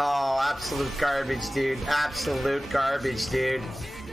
Oh, absolute garbage, dude. Absolute garbage, dude.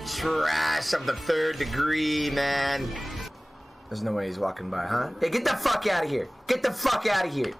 Trash of the third degree, man. There's no way he's walking by, huh? Hey, get the fuck out of here. Get the fuck out of here.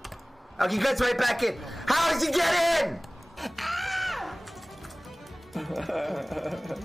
Okay, gets right back in. How does he get in?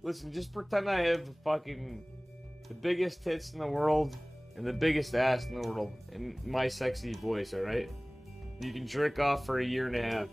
Listen, just pretend I have fucking the biggest tits in the world and the biggest ass in the world and my sexy voice, alright? You can jerk off for a year and a half.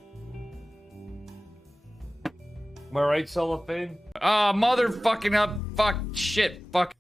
Am I right, cellophane? Ah, motherfucking up. Fuck. Shit. Fuck.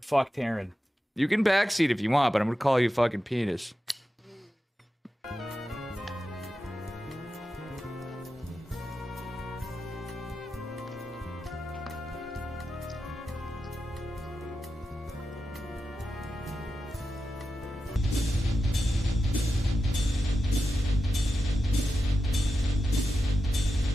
Fuck Taryn. You can backseat if you want, but I'm gonna call you fucking penis.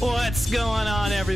What's going on,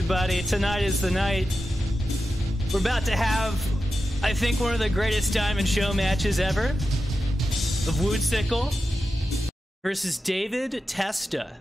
everybody? Tonight is the night. We're about to have, I think, one of the greatest Diamond Show matches ever of Wootsickle versus David Testa.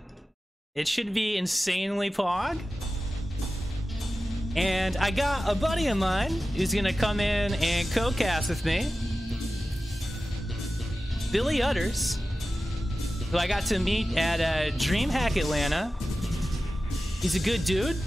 It should be insanely pog. And I got a buddy of mine who's gonna come in and co-cast with me. Billy Udders, who I got to meet at uh, DreamHack Atlanta He's a good dude.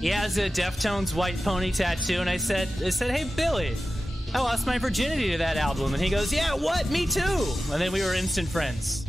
He has a Deftones white pony tattoo, and I said, I said, hey Billy, I lost my virginity to that album, and he goes, yeah, what? Me too. And then we were instant friends.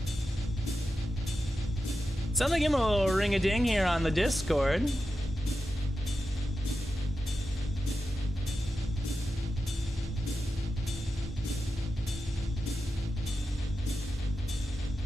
So I'm gonna give him a little ring a ding here on the Discord.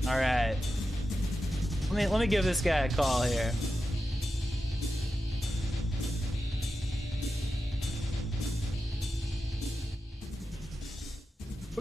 All right. Let me let me give this guy a call here.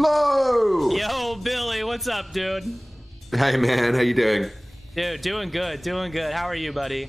Hello. Yo, Billy, what's up, dude? Hey man, how you doing? Dude, doing good, doing good. How are you, buddy?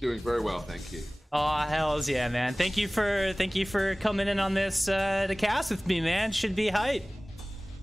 Doing very well, thank you. Oh, hells yeah, man. Thank you for thank you for coming in on this uh the cast with me, man. Should be hype.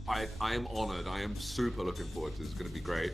I I am honored. I am super looking forward to this. It's going to be great.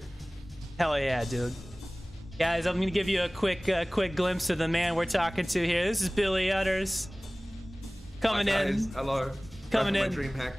Hell yeah, dude. Guys, I'm gonna give you a quick uh, quick glimpse of the man we're talking to here. This is Billy Udders. Coming Hi, in. Hello. Coming Back in. My dream hack.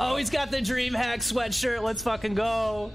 Oh, he's got the DreamHack sweatshirt. Let's fucking go.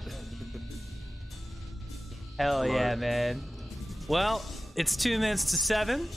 Hell yeah, man. Well, it's two minutes to seven.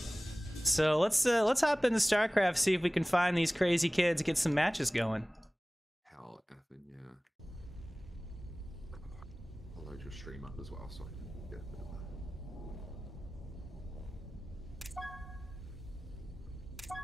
So let's uh, let's hop into StarCraft, see if we can find these crazy kids, get some matches going. Hell effing yeah. I'll load your stream up as well, so I can get a bit of All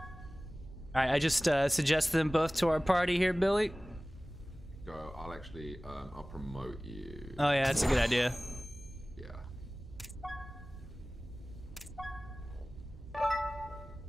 right, I just uh, suggest them both to our party here, Billy. Go. I'll actually um, I'll promote you. Oh yeah, that's a good idea. Yeah.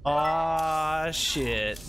Aw, shit.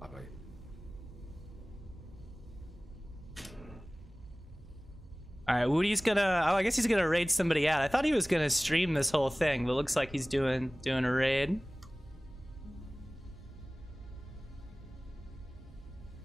Bye bye. All right, Woody's gonna. Oh, I guess he's gonna raid somebody out. I thought he was gonna stream this whole thing, but looks like he's doing doing a raid.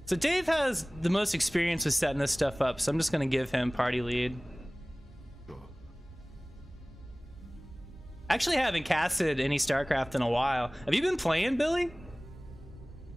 So Dave has the most experience with setting this stuff up, so I'm just gonna give him party lead. Actually haven't casted any StarCraft in a while. Have you been playing, Billy?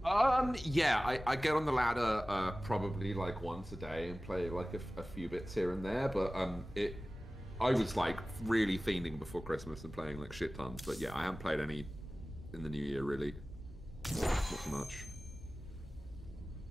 Um, yeah, I, I get on the ladder uh, probably like once a day and play like a few bits here and there, but um, it I was like really fiending before Christmas and playing like shit tons, but yeah, I haven't played any in the new year really. Not much.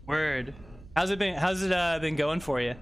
Word. How's it been? How's it uh, been going for you?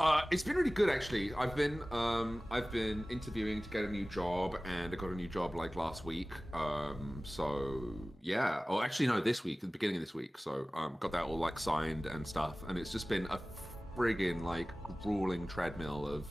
Uh, it's been really good actually. I've been um, I've been interviewing to get a new job, and I got a new job like last week. Um, so yeah, oh actually no, this week, the beginning of this week. So um, got that all like signed and stuff, and it's just been a friggin' like grueling treadmill of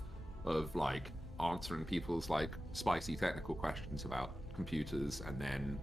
of like answering people's like spicy technical questions about computers, and then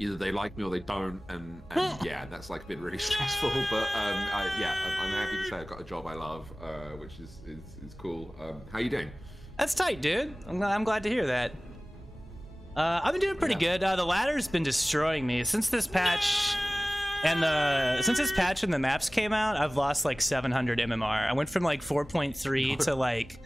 either they like me or they don't, and, and yeah, that's like been really stressful. But um, I, yeah, I'm, I'm happy to say I've got a job I love, uh, which is, is is cool. Um, how you doing? That's tight, dude. I'm glad, I'm glad to hear that. Uh, I've been doing pretty good. Uh, the ladder's been destroying me since this patch, and the since this patch and the maps came out. I've lost like 700 MMR. I went from like 4.3 to like,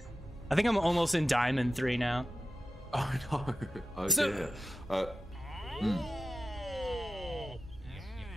I think I'm almost in Diamond three now. Oh no! Oh So- dear. Uh,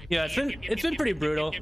Yeah, it's been it's been pretty brutal.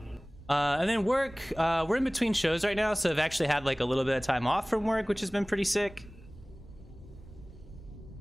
Uh, and then work, uh, we're in between shows right now, so I've actually had like a little bit of time off from work, which has been pretty sick.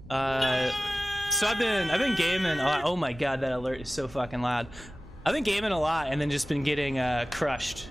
Uh, so I've been I've been gaming. A lot. Oh my god, that alert is so fucking loud. I've been gaming a lot, and then just been getting uh, crushed.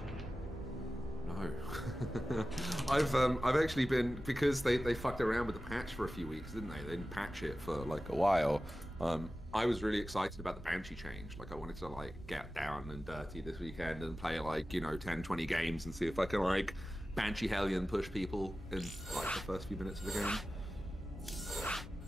no. I've um, I've actually been because they, they fucked around with the patch for a few weeks, didn't they? They didn't patch it for like a while. Um, I was really excited about the Banshee change. Like I wanted to like get down and dirty this weekend and play like, you know, 10, 20 games and see if I can like Banshee Hellion push people in like the first few minutes of the game.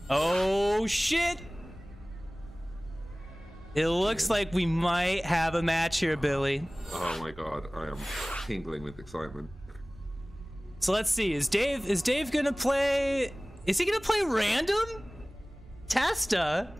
Oh shit! It looks like we might have a match here, Billy. Oh my god, I am tingling with excitement. So let's see. Is Dave is Dave gonna play? Is he gonna play random? Testa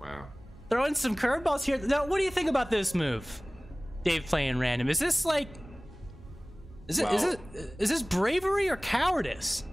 Wow. throwing some curveballs here. Now, what do you think about this move? Dave playing random. Is this like? Is it is Well- it is this bravery or cowardice?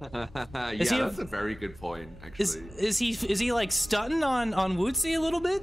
yeah, Is he a- that's a very good point, actually. Is is he is he like stunting on on Woodsy a little bit?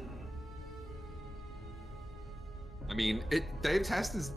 I mean, it Dave Testa's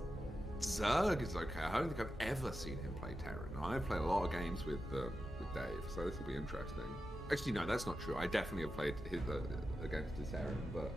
Zerg is okay. I don't think I've ever seen him play Terran. I've played a lot of games with uh, with Dave, so this will be interesting. Actually, no, that's not true. I definitely have played his, uh, against his Terran, but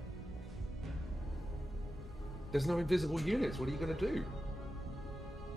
there's no invisible units. What are you gonna do?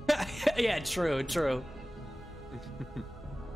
yeah, true, true.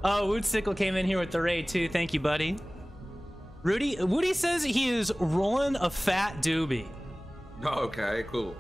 oh, Wootsickle came in here with the raid too. Thank you, buddy. Rudy Woody says he is rolling a fat doobie. Oh, okay, cool.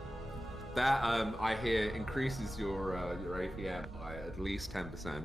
That um, I hear increases your uh, your APM by at least ten percent.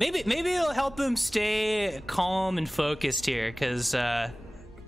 Maybe maybe it'll help him stay calm and focused here, cause uh,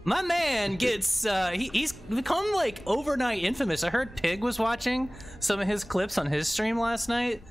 my man gets uh, he, he's become like overnight infamous. I heard Pig was watching some of his clips on his stream last night,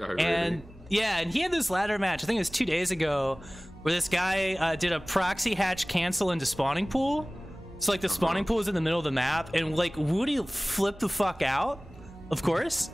Oh, really? and yeah, and he had this ladder match. I think it was two days ago, where this guy uh, did a proxy hatch cancel into spawning pool. So like the spawning pool is in the middle of the map, and like Woody flipped the fuck out, of course,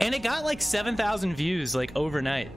and it got like seven thousand views like overnight.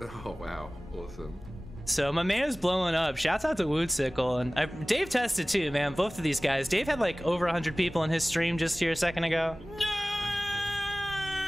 oh wow, awesome. So my man is blowing up. Shouts out to Wootsickle and I, Dave tested too, man. Both of these guys. Dave had like over 100 people in his stream just here a second ago.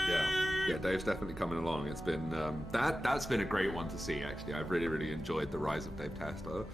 Yeah, yeah, Dave's definitely coming along. It's been um, that that's been a great one to see. Actually, I've really really enjoyed the rise of Dave Testa.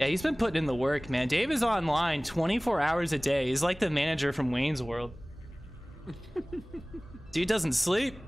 Yeah, he's been putting in the work, man. Dave is online 24 hours a day. He's like the manager from Wayne's World. Dude doesn't sleep.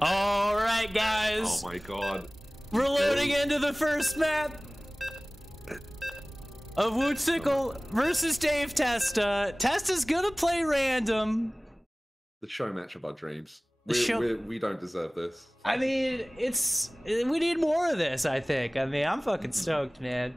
All right, guys. Oh my god. We're loading into the first map of Wootsickle versus Dave Testa. Testa's gonna play random. The show match of our dreams. The We, show- we, we don't deserve this. I mean, it's we need more of this. I think. I mean, I'm fucking stoked, man.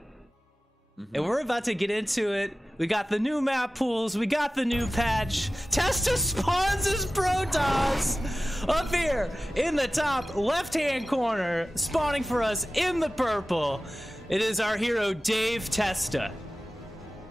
Mm-hmm. And we're about to get into it. We got the new map pools. We got the new patch. Testa spawns his Protoss up here in the top left-hand corner, spawning for us in the purple. It is our hero Dave Testa.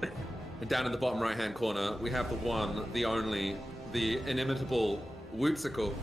And down in the bottom right hand corner, we have the one, the only, the inimitable Wootsickle.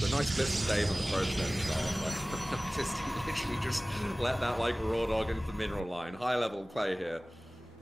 The nice bits of Dave on the process. Like, just literally just let that like raw dog into the mineral line. High level play here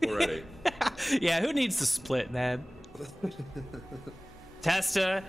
already. Yeah, who needs to split, man? Testa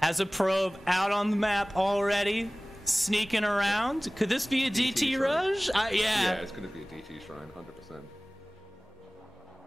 has a probe out on the map already, sneaking around. Could this be a DT, DT rush? Uh, yeah, yeah. it's going to be a DT shrine, 100%.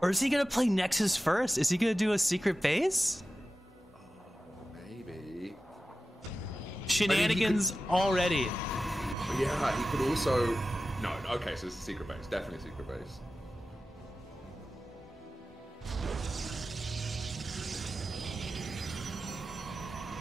Or is he gonna play Nexus first? Is he gonna do a secret base? Maybe. Shenanigans already. But yeah, he could also. No, okay, so it's a secret base. Definitely a secret base.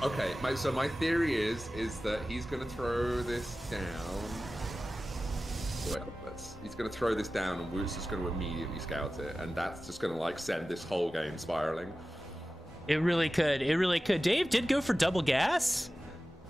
Okay, my, so my theory is is that he's gonna throw this down. He's gonna throw this down, and Woot's just gonna immediately scout it, and that's just gonna like send this whole game spiraling. It really could. It really could. Dave did go for double gas.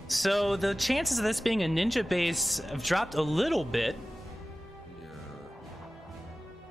So the chances of this being a ninja base have dropped a little bit. Yeah.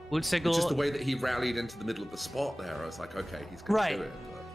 Wootsickle. Just the way that he rallied into the middle of the spot there, I was like, okay, he's gonna Right. do it. but-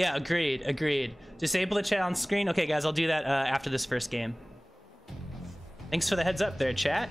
Yeah, agreed, agreed. Disable the chat on screen. Okay, guys, I'll do that uh, after this first game. Thanks for the heads up there, chat.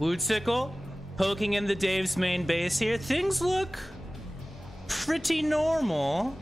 Wootsickle poking in the Dave's main base here. Things look pretty normal.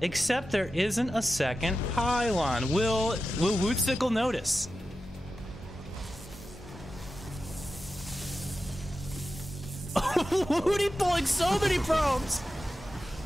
Except there isn't a second pylon. Will will Wootsickle notice? Woody pulling so many probes!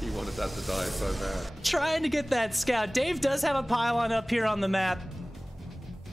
He wanted that to die so bad. trying to get that scout. Dave does have a pylon up here on the map.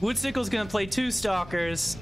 Wootsickle's gonna play two stalkers.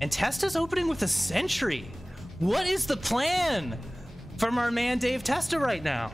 And Testa's opening with a sentry. What is the plan from our man Dave Testa right now?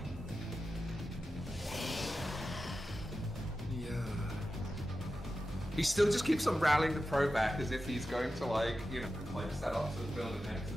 He still just keeps on rallying the pro back as if he's going to like, you know, like set up to build an exit.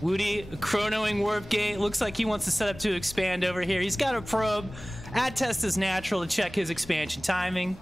Woody chronoing warp gate. Looks like he wants to set up to expand over here. He's got a probe. At Testa's natural to check his expansion timing.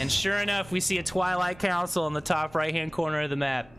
And sure enough, we see a Twilight Council in the top right hand corner of the map.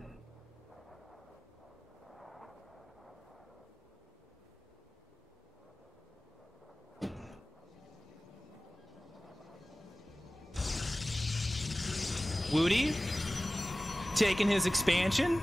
Woody taking his expansion.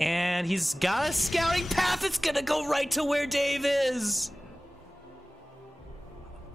And he's got a scouting path that's gonna go right to where Dave is.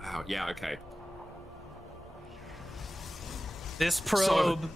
Wow, yeah, okay. This probe.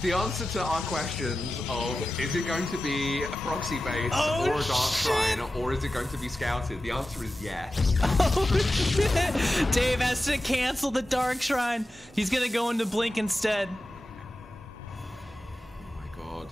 The answer to our questions of is it going to be a proxy base Oh, or a dark shit. shrine or is it going to be scouted? The answer is yes. Oh shit! Dave has to cancel the Dark Shrine. He's gonna go into Blink instead. Oh my god.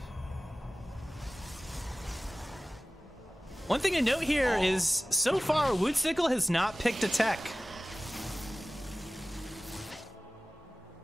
One thing to note here oh. is so far, Wootsickle has not picked a tech.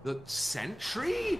The sentry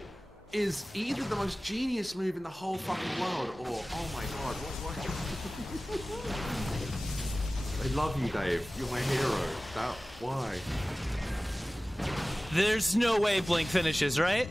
is either the most genius move in the whole fucking world or oh my god, what what I love you, Dave. You're my hero. That why? There's no way Blink finishes, right?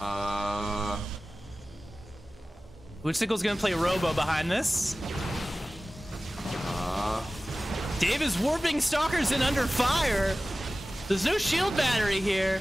Uh Wootsickle's gonna play Robo behind this. Dave is warping Stalkers in under fire. There's no shield battery here.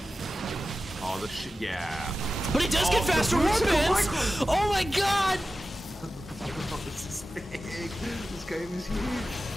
Oh the shit yeah. But he does get Oh, faster the warp boost in the ins. Oh my god! this is big. This game is huge.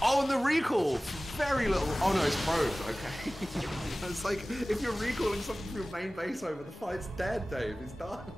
Oh, and the recall. Very little. Oh no, it's probed. Okay. it's like if you're recalling something from your main base over, the fight's dead, Dave. It's done.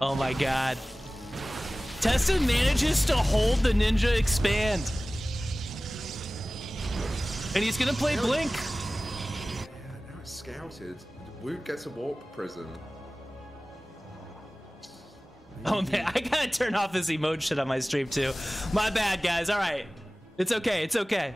Oh my god. Testa manages to hold the ninja expand. And he's gonna play Blink. Yeah, now it's scouted. Woot gets a warp prism. Oh man, I gotta turn off this emote shit on my stream too. My bad, guys. All right, it's okay. It's okay.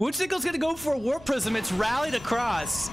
Wootsickle's gonna go for a warp prism. It's rallied across.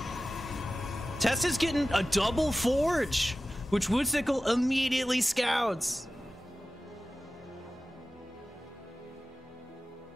Testa's getting a double forge, which Wootsickle immediately scouts.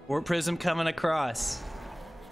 Warp prism coming across.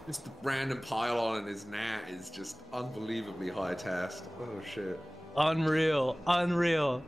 Just the random pylon in his nat is just unbelievably high test. Oh shit. Unreal, unreal.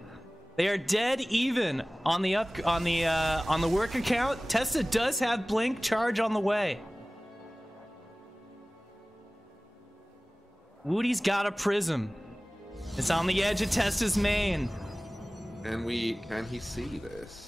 They are dead even on the up on the uh, on the work account. Testa does have blink charge on the way. Woody's got a prism. It's on the edge of Testa's main. Can we? Can he see this?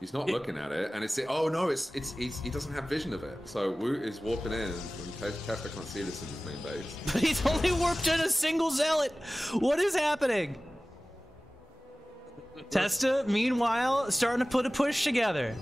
He's not looking at it, and it's oh no, it's it's he's, he doesn't have vision of it. So Woot is warping in, and Tes- Testa can't see this in his main base. But he's only warped in a single zealot. What is happening? Testa, meanwhile, starting to put a push together.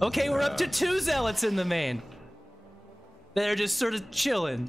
Okay, we're up to two zealots in the main. They're just sort of chilling.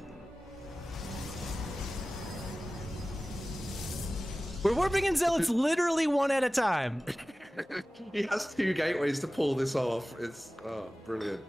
We're warping in zealots literally one at a time. he has two gateways to pull this off. It's oh brilliant.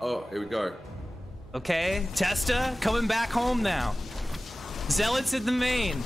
Oh, here we go. Okay, Testa coming back home now. Zealots in the main.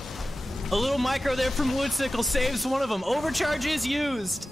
A little micro there from Wootsickle saves one of them. Overcharge is used.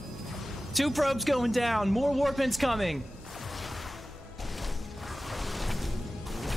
Two probes going down. More warpins coming.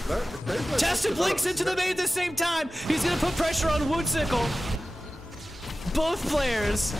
There- there's no- Testa blinks into the main at the same time. He's gonna put pressure on Wootsickle. Both players.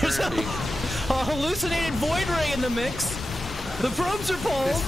There's a, a hallucinated void ray in the mix. The probes are pulled.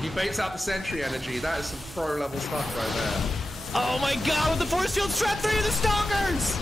He baits out the sentry energy. That is some pro level stuff right there. Oh my god, with the force field trap three of the stalkers!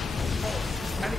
Oh, and he,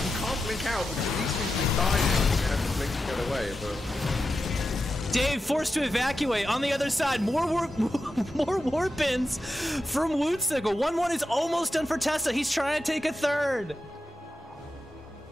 he can't blink out because these things be dying. He's gonna have to blink to get away, but. Dave forced to evacuate. On the other side, more warp, more warpins from Wootsickle. One one is almost done for Testa. He's trying to take a third.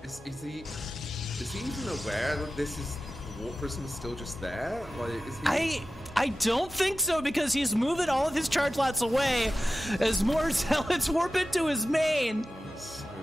Is, is he is he even aware that this is Warp Prism is still just there? Like is he I I don't think so because he's moving all of his charge lots away as more zealots warp into his main.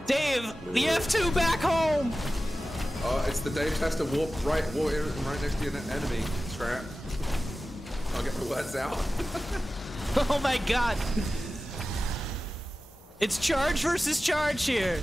Dave, the F2 back home. Oh, it's the Dave Testa warp right warp right next to your enemy trap. I'll get the words out. Oh my god. It's charge versus charge here.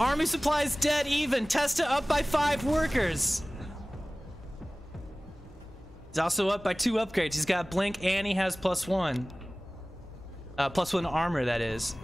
Army supplies dead even. Testa up by five workers. He's also up by two upgrades. He's got blink and he has plus one. Uh, plus one armor, that is.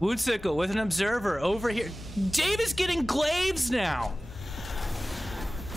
Wootsickle with an observer over here. Dave is getting glaives now.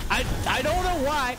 I I don't know why.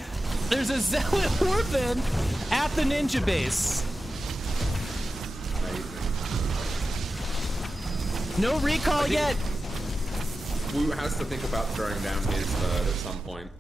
There's a zealot orphan at the ninja base. No recall yet. Wu has to think about throwing down his third at some point.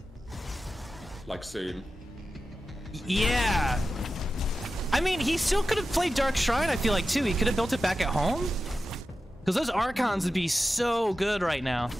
Like soon. Yeah. I mean, he still could have played Dark Shrine, I feel like, too. He could have built it back at home. Because those Archons would be so good right now.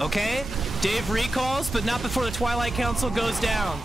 Okay, Dave recalls, but not before the Twilight Council goes down.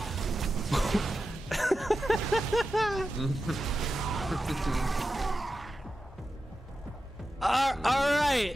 All right.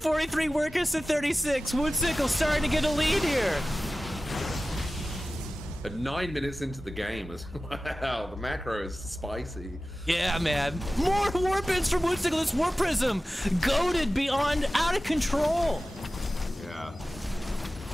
43 workers to 36. Wootsickle starting to get a lead here. At nine minutes into the game as well. The macro is spicy. Yeah, man. More warpins from Wootsickle. This Warp Prism. Goaded beyond out of control. Yeah.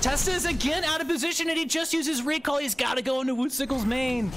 Testa is again out of position and he just uses recall. He's got to go into Wootsickle's main.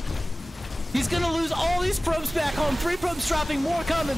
He's going to lose all these probes back home. Three probes dropping, more coming.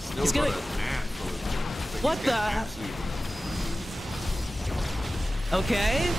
Still He's gonna- a knack for- What the- Okay.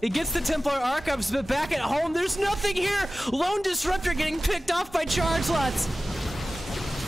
He gets the Templar Archives, but back at home, there's nothing here. Lone Disruptor getting picked off by charge lots.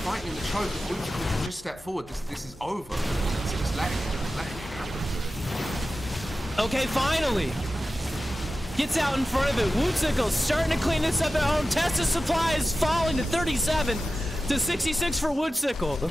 Fighting the choke, can just step forward, this this is over. Just, just let it, just let it happen. Okay, finally. Gets out in front of it. Wootsickle starting to clean this up at home. Testa supply is falling to 37 to 66 for Wootsickle.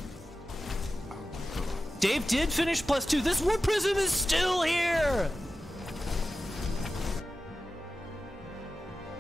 Dave did finish plus two. This Warp Prism is still here.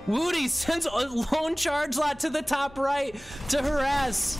Woody sends a lone charge lot to the top right to harass.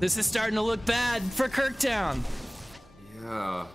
This is starting to look bad for Kirktown. Yeah.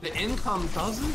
The income doesn't.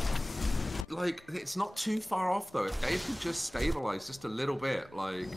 Like, it's not too far off though. If Dave could just stabilize just a little bit, like.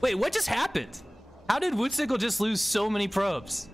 Wait, what just happened? How did Wootsickle just lose so many probes?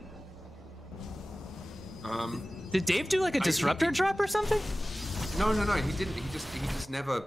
Um. Did Dave do like a disruptor drop or something? No, no, no. He didn't. He just, he just never.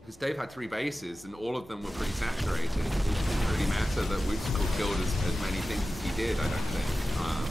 because Dave had three bases and all of them were pretty saturated. It didn't really matter that Whipsicle killed as, as many things as he did. I don't think. Um,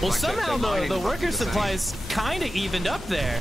Well, Like, somehow the, the worker supplies kind of evened up there.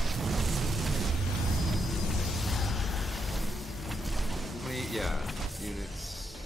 Yeah, units.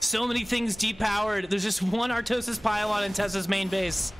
So many things depowered. There's just one Artosis pylon in Testa's main base.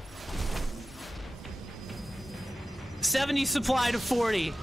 70 supply to 40.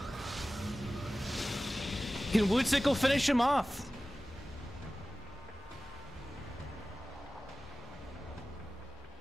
Can Wootsickle finish him off?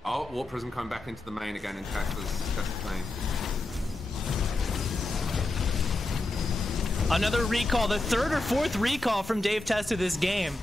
Oh, Warp Prism coming back into the main again in Testa's, Testa's main. Another recall, the third or fourth recall from Dave Testa this game.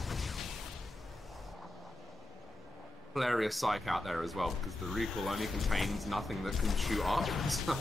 hilarious psych out there as well because the recall only contains nothing that can shoot up, so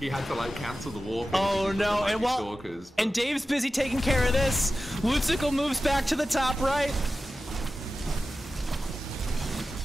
he had to like cancel the warp. Oh no, and while stalkers. and Dave's busy taking care of this, Wootsickle moves back to the top right.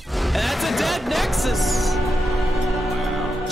And that's a dead Nexus.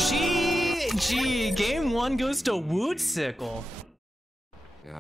GG. Game one goes to Wootsickle.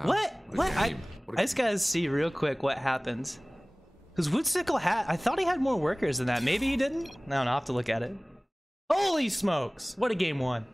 What? a What? I. What I just gotta see real quick what happens. Because Wootsickle had, I thought he had more workers than that. Maybe he didn't? No, no, I'll have to look at it. Holy smokes. What a game one.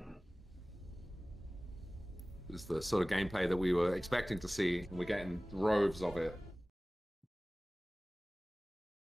It's the sort of gameplay that we were expecting to see, and we're getting droves of it.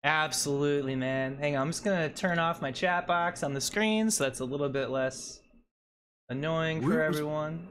Absolutely, man. Hang on, I'm just gonna turn off my chat box on the screen so that's a little bit less annoying for Where everyone.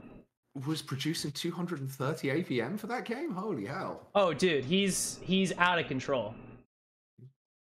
Was producing 230 APM for that game? Holy hell! Oh, dude, he's he's out of control.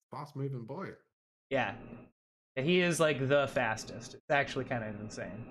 Fast moving boy. Yeah, he is like the fastest. It's actually kind of insane.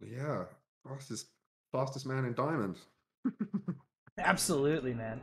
Yeah, fastest fastest man in Diamond. Absolutely, man.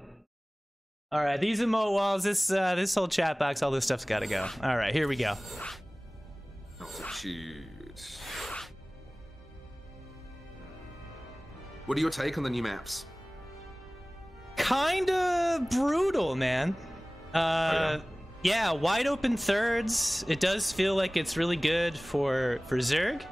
All right, these emote walls, this uh, this whole chat box, all this stuff's got to go. All right, here we go. Altitude. What are your take on the new maps? kind of brutal, man. Uh, yeah. wide open thirds. It does feel like it's really good for for Zerg,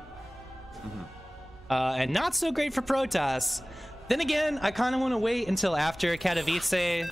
uh, and not so great for Protoss. Then again, I kind of want to wait until after Katowice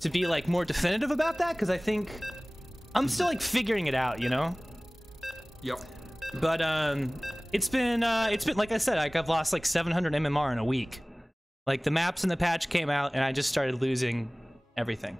to be like more definitive about that because I think I'm still like figuring it out, you know. Yep. But um, it's been uh, it's been like I said, like I've lost like 700 MMR in a week. Like the maps and the patch came out, and I just started losing everything.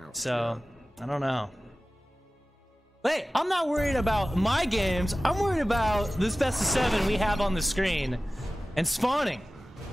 Ouch, So I don't know. Hey, I'm not worried about my games. I'm worried about this best of seven we have on the screen, and spawning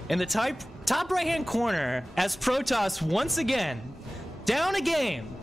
in the type, top right-hand corner as Protoss once again down a game.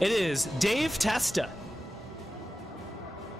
It is Dave Testa.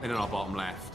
And in our bottom left,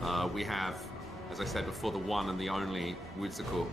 uh, we have, as I said before, the one and the only Wootsickle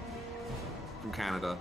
from Canada.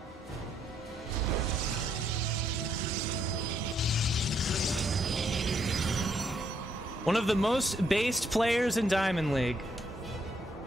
One of the most based players in Diamond League.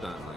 Certainly.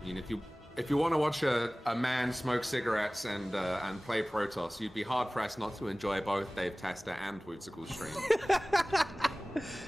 I mean, if you if you want to watch a, a man smoke cigarettes and uh, and play Protoss, you'd be hard pressed not to enjoy both Dave Testa and Wootsickle's stream.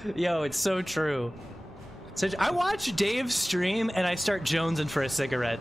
Yo, it's so true. So I watch Dave stream and I start jonesing for a cigarette.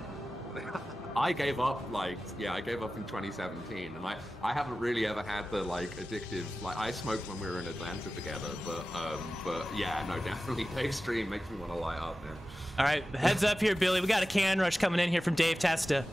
I gave up like yeah, I gave up in 2017, and I I haven't really ever had the like addictive like I smoked when we were in Atlanta together, but um but yeah, no, definitely Dave stream makes me want to light up, man. All right, heads up here, Billy. We got a can rush coming in here from Dave Testa.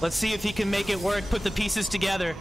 Let's see if he can make it work, put the pieces together.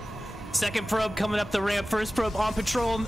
Second probe coming up the ramp, first probe on patrol.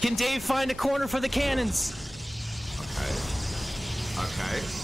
Can Dave find a corner for the cannons? Okay. Okay.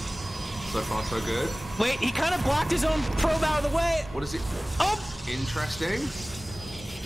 So far, so good. Wait, he kind of blocked his own probe out of the way. What is it? Oh, Interesting.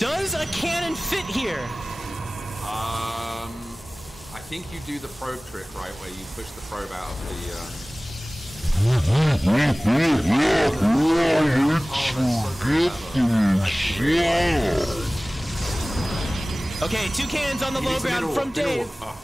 does a cannon fit here? Um, I think you do the probe trick, right, where you push the probe out of the. Uh... Okay, two cannons on the low ground middle- from Dave. Oh.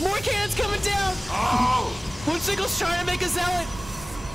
More cannons coming down. oh! Wootsickle's trying to make a zealot.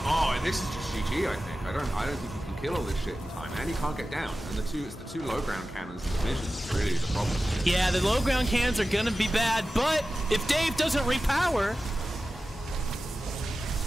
Oh, and this is just GG. I think. I don't. I don't think you can kill all this shit in time, and he can't get down. And the two, it's the two low ground cannons and the vision is really the problem. Yeah, the low ground cannons are gonna be bad, but if Dave doesn't repower,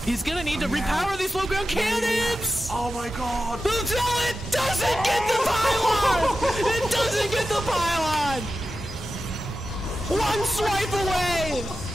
he's gonna need to oh, repower these low ground cannons! Oh my god! Until it doesn't get the pylon! It doesn't get the pylon! One swipe away!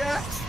Test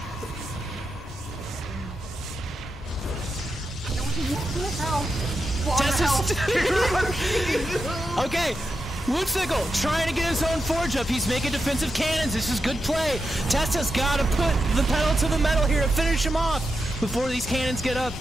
okay, Wootsickle trying to get his own forge up. He's making defensive cannons. This is good play. Testa's got to put the pedal to the metal here to finish him off before these cannons get up.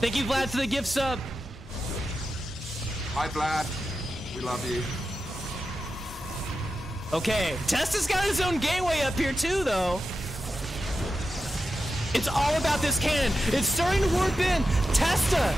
Thank you, Vlad, for the gift sub. Hi, Vlad. We love you. Okay, Testa's got his own gateway up here too, though. It's all about this cannon. It's starting to warp in. Testa.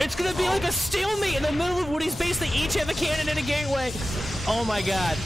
It's gonna be like a stalemate in the middle of Woody's base. They each have a cannon and a gateway. Oh my god.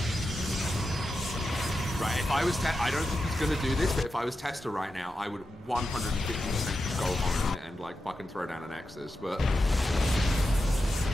Right, if I was, I don't think he's gonna do this, but if I was Testa right now, I would 150% just go it and like fucking throw down an axis, But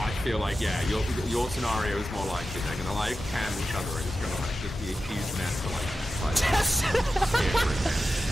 I feel like, yeah, your your scenario is more likely they're gonna like can each other and it's gonna like just be a huge mess for like. like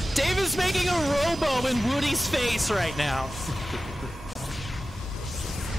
Dave is making a robo in Woody's face right now.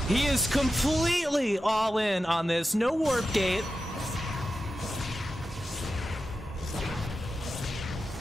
he is completely all in on this. No warp gate.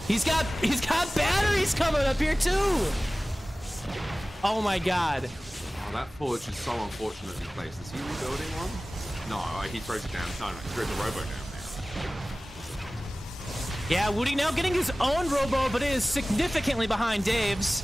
He's got he's got batteries coming up here too. Oh my god. That forge is so unfortunately placed. Is he rebuilding one? No, he throws it down. No, no, he throws the robo down. Yeah, Woody now getting his own robo, but it is significantly behind Dave's.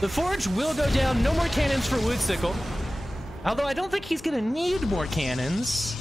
The forge will go down. No more cannons for Wootsickle. Although I don't think he's gonna need more cannons.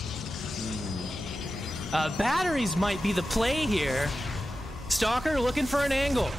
Uh, batteries might be the play here. Stalker looking for an angle.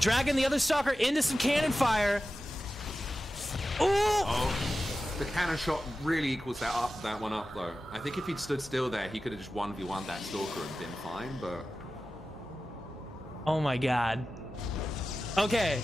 Dragging the other Stalker into some cannon fire. Oh, the cannon shot really equals that up, that one up though. I think if he'd stood still there, he could have just 1v1 that Stalker and been fine, but... Oh my god. Okay.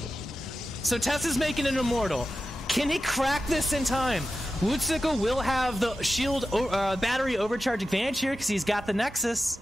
So Tess is making an immortal. Can he crack this in time? Wootsickle will have the shield uh, battery overcharge advantage here because he's got the Nexus.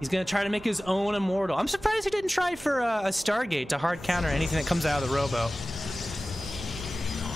He's gonna try to make his own immortal. I'm surprised he didn't try for a, a Stargate to hard counter anything that comes out of the Robo. Oh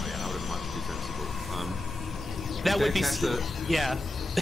yeah, that would have much too. Um, That would be, the- yeah.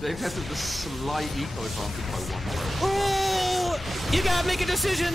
they've tested the slight eco advantage by one. Oh, you gotta make a decision.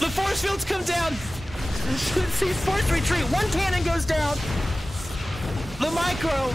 The force fields come down. He's forced retreat. One cannon goes down. The micro.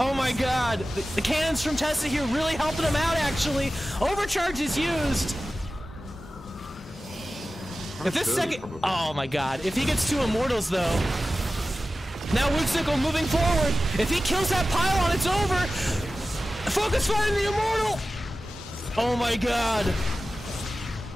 Oh my god. The, the cannons from Testa here really helping him out, actually. Overcharge is used. If this second... Oh my god. If he gets two immortals, though... Now Wootsickle moving forward. If he kills that pylon, it's over. Focus fire on the immortal. Oh my god.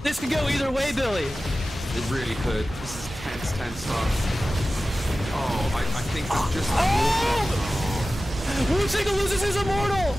This could go either way, Billy. It really could. This is tense, tense stuff. Oh, I, I think it's just... Oh! Wootsickle loses his immortal.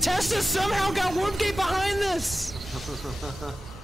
Testa somehow got Warpgate behind this.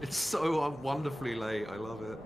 It's so wonderfully late. I love it.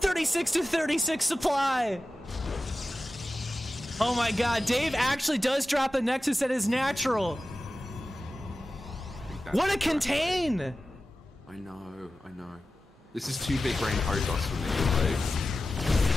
36 to 36 supply. Oh my god, Dave actually does drop a Nexus that is natural. What a contain! I know, I know. This is too big brain Hodos for me, like...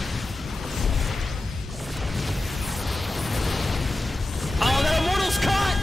immortal's caught!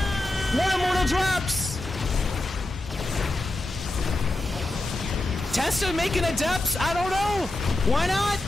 One immortal drops! Testa making adepts? I don't know. Why not?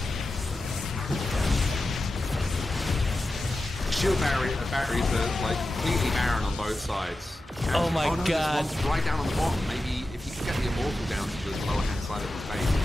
Shield uh, batteries are like completely barren on both sides. And- Oh my no, God. Right down on the bottom. Maybe if you could get the immortal down to the lower hand side of the his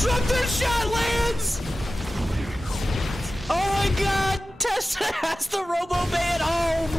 The disruptor shot lands! Oh my god! Testa has the Robo at home!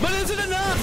But is it enough?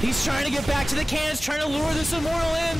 He's trying to get back to the cans, trying to lure this immortal in.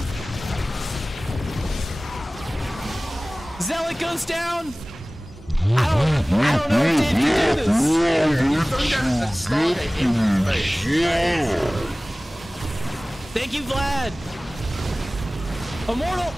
Zealot goes down. I don't, I don't know Dave can do this. Thank you, Vlad. Immortal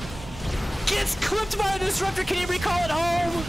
gets clipped by a disruptor. Can he recall it home?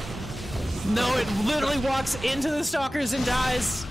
No, it literally walks into the stalkers and dies.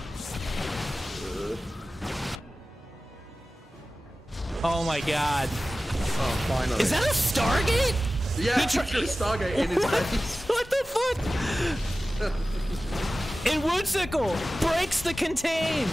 Oh my god. Oh, finally. Is that a Stargate? yeah, he tried Stargate in his What? face. What the fuck? and Wootsickle breaks the contain.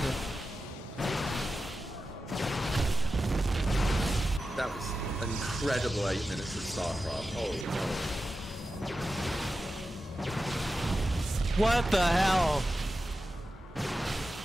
That was an incredible eight minutes of StarCraft. Holy no. What the hell?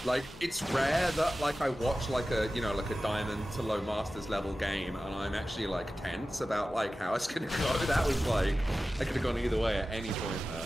Like it's rare that like I watch like a you know like a diamond to low masters level game and I'm actually like tense about like how it's gonna go. That was like I could have gone either way at any point there.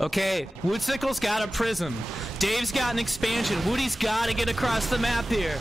Okay, Wootsickle's got a prism. Dave's got an expansion. Woody's got to get across the map here.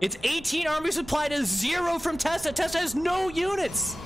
It's 18 army supply to zero from Testa. Testa has no units.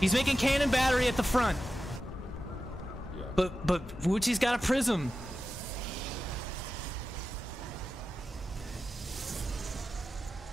He's making cannon battery at the front. Yeah. But but Wuchi's got a prism.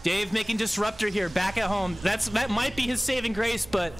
Dave making disruptor here back at home. That's that might be his saving grace, but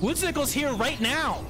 Wootsickle's here right now.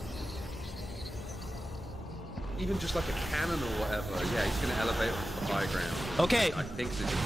Even just like a cannon or whatever. Yeah, he's gonna elevate onto the high ground. Okay. I think this is the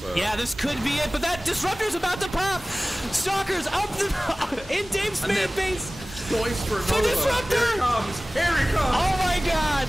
but Yeah, this could be it, but that disruptor's about to pop. Stalkers up the in Dave's main base. For Nova. Disruptor! Here it comes! Here it comes! Oh my god!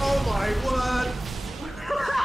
Oh my word!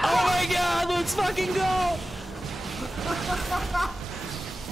Oh my god! Let's fucking go!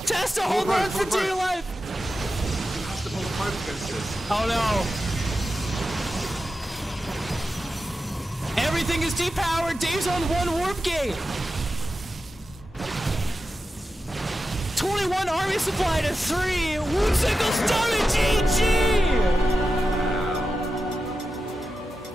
Testa, hold right, on for dear life. Has to pull the pipe against this. Oh no. Everything is depowered. Dave's on one warp gate. 21 army supply to 3. Wootsickle's done it. GG!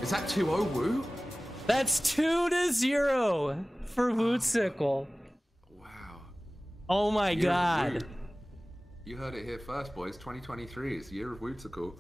Is that 2-0 Woo? That's 2 to 0 for Wootsickle. Wow. Oh my Year god. You heard it here first, boys. 2023 is the year of Wootsickle.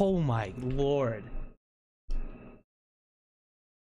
Oh my lord.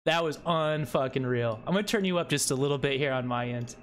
That was unfucking real. I'm gonna turn you up just a little bit here on my end.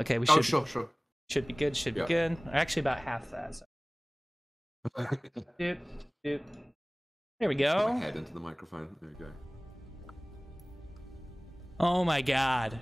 Okay, we oh, should Oh, sure, sure. should be good. Should be Yeah. good. Actually, about half that. So. Doop, doop. There we My go. head into the microphone. There we go. Oh my god.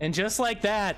And just like that,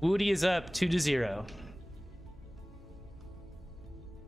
Woody is up two to zero.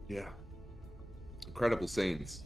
Yeah. Incredible scenes.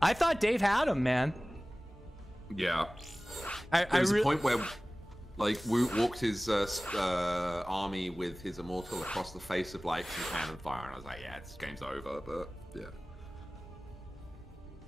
I thought Dave had him, man. Yeah. I, I There was re- a point where, like, Wu walked his uh, uh, army with his immortal across the face of like some cannon fire, and I was like, yeah, this game's over. But yeah.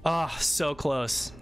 Oh, so close.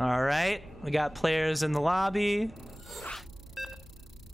All right, we got players in the lobby.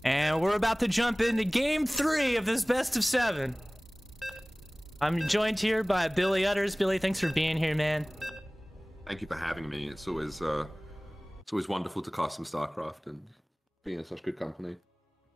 And we're about to jump into game three of this best of seven. I'm joined here by Billy Udders. Billy, thanks for being here, man. Thank you for having me. It's always uh, it's always wonderful to cast some StarCraft and be in such good company.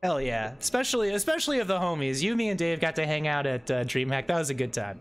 Hell yeah, especially especially of the homies. You, me, and Dave got to hang out at uh, DreamHack. That was a good time.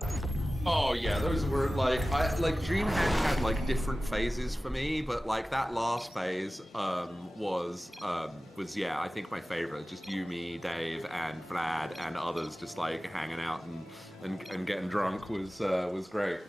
Oh yeah, those were like I like DreamHack had like different phases for me, but like that last phase um, was um, was yeah, I think my favorite. Just you, me, Dave, and Vlad, and others just like hanging out and and, and getting drunk was uh, was great.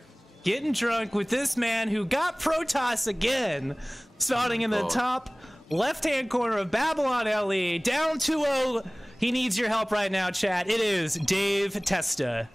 getting drunk with this man who got Protoss again, starting in the Oh. top left-hand corner of Babylon LE, down 2-0. He needs your help right now, chat. It is Dave Testa.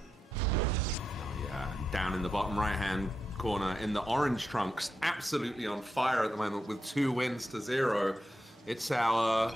Down in the bottom right hand corner in the orange trunks, absolutely on fire at the moment with two wins to zero. It's our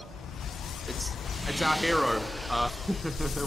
it's it's our hero, uh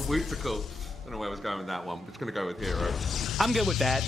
Wootical. I don't know where I was going with that one, but it's gonna go with hero. I'm good with that.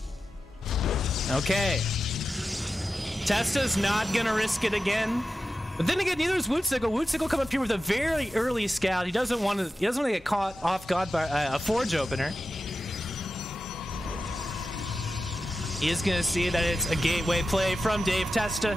Okay. Testa's not gonna risk it again. But then again, neither is Wootsickle. Wootsickle come up here with a very early scout. He doesn't want to. He doesn't want to get caught off guard by uh, a forge opener. Is gonna see that it's a gateway play from Dave Testa.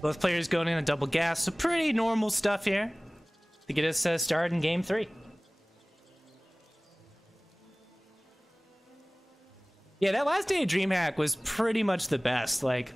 Both players going in a double gas, so pretty normal stuff here to get us uh, started in game three. Yeah, that last day of DreamHack was pretty much the best. Like,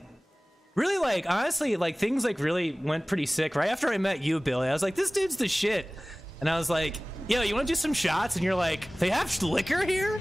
really, like, honestly, like, things, like, really went pretty sick. Right after I met you, Billy, I was like, this dude's the shit. And I was like, yo, you want to do some shots? And you're like, they have liquor here?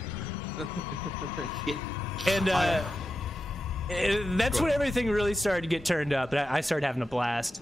and, uh, eh, that's when everything really started to get turned up. And I I started having a blast.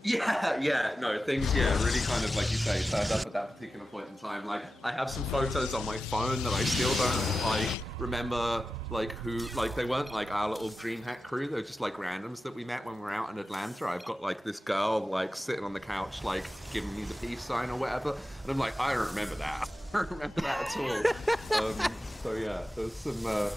Yeah, yeah, no, things, yeah, really kind of, like you say, turned up at that particular point in time. Like, I have some photos on my phone that I still don't, like, remember, like, who, like, they weren't, like, our little dream DreamHack crew, they were just, like, randoms that we met when we were out in Atlanta. I've got, like, this girl, like, sitting on the couch, like, giving me the peace sign or whatever, and I'm like, I don't remember that. I don't remember that at all. um, so, yeah, there's some, uh,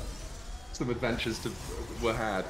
some adventures to, were had.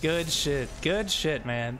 Good shit. Good shit, man.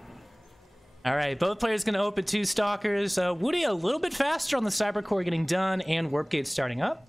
All right, both players going to open two stalkers. Uh, Woody a little bit faster on the Cyber Core getting done and warp gate starting up.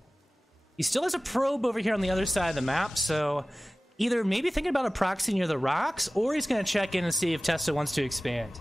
He still has a probe over here on the other side of the map, so either maybe thinking about a proxy near the rocks, or he's going to check in and see if Testa wants to expand.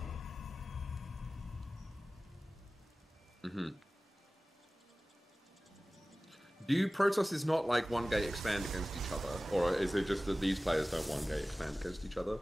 Do Protoss is not like one gate expand against each other, or is it just that these players don't one gate expand against each other?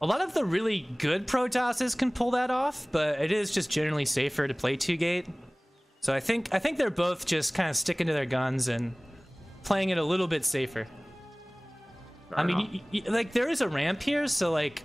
A lot of the really good Protosses can pull that off, but it is just generally safer to play two gate. So I think I think they're both just kind of sticking to their guns and playing it a little bit safer. I mean, y- y- like there is a ramp here, so like,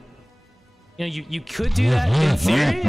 you know, you you could do that in theory.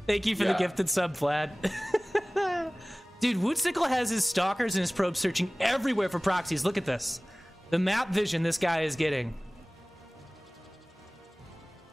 Thank you for the gifted sub, Vlad. Dude, Wootsickle has his stalkers and his probes searching everywhere for proxies. Look at this. The map vision this guy is getting.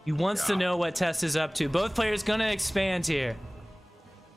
He wants to know what Test is up to. Both players gonna expand here.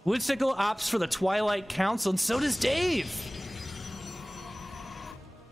Wootsickle opts for the Twilight Council, and so does Dave.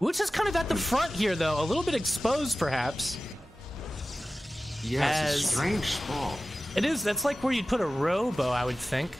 Woods is kind of at the front here, though. A little bit exposed, perhaps. Yeah, it's a strange spot. It is. That's like where you'd put a robo, I would think.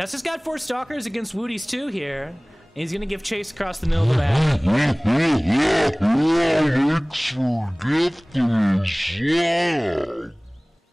Testa's got four stalkers against Woody's two here. And he's gonna give chase across the middle of the map.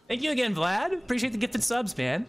Thank you again, Vlad. Appreciate the gifted subs, man.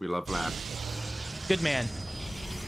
We love Vlad. Good man.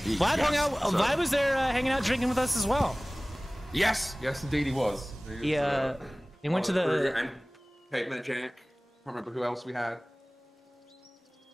Vlad Yes, hung out. uh, so- Vlad was there uh, hanging out, drinking with us as well. Yes, yes, indeed he was. He, uh, he went to the and Kate Jack. I Can't remember who else we had.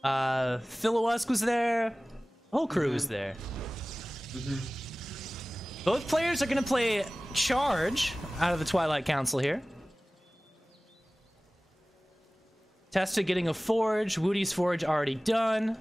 Uh, Philowask was there. The whole crew was there. Both players are gonna play charge out of the Twilight Council here. Testa getting a forge. Woody's forge already done.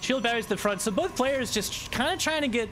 Shield at the front. So both players just kind of trying to get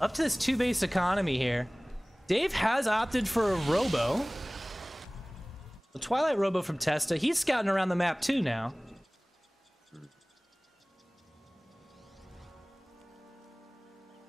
up to this two base economy here. Dave has opted for a robo. The Twilight robo from Testa. He's scouting around the map too now.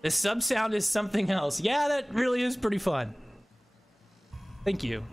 The sub sound is something else. Yeah, that really is pretty fun. Thank you.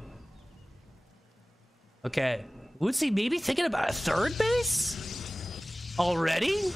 Okay. Woodsy maybe thinking about a third base? Already?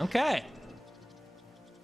Okay.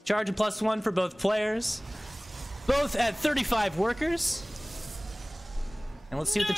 Charge a plus one for both players. Both at 35 workers. And let's see what the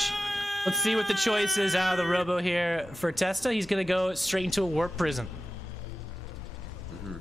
let's see what the choice is out of the robo here for Testa. He's gonna go straight into a warp prism. Mm-hmm.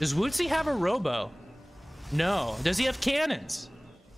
Does Woodsy have a robo? No. Does he have cannons?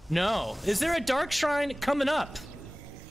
No. Is there a dark shrine coming up?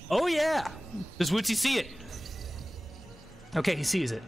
Oh yeah. Does Woodsy see it? Okay, he sees it.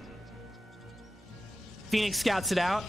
Phoenix scouts it out.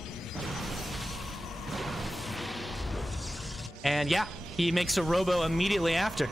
And yeah, he makes a robo immediately after.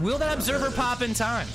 Will that observer pop in time?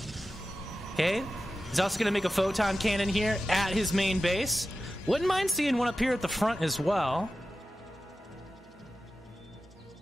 Okay. He's also going to make a photon cannon here at his main base. Wouldn't mind seeing one up here at the front as well.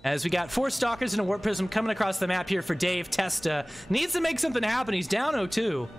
As we got four Stalkers and a Warp Prism coming across the map here for Dave. Testa needs to make something happen. He's down 0-2.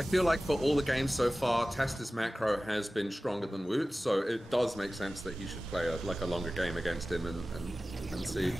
I feel like for all the games so far, Testa's macro has been stronger than Woot's, so it does make sense that you should play a, like a longer game against him and, and, and see.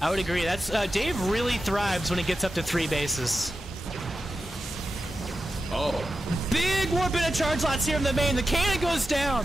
I would agree. That's uh, Dave really thrives when he gets up to three bases. Oh, Big warp into charge lots here in the main. The cannon goes down.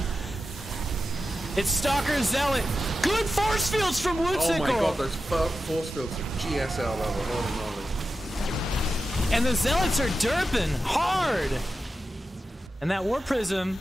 It's Stalker Zealot. Good force fields from oh my god, those fo- force fields are GSL level. Holy moly. And the Zealots are derping hard. And that Warp Prism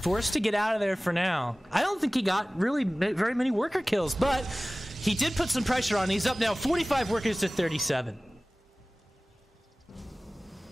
forced to get out of there for now. I don't think he got really very many worker kills, but he did put some pressure on. He's up now 45 workers to 37.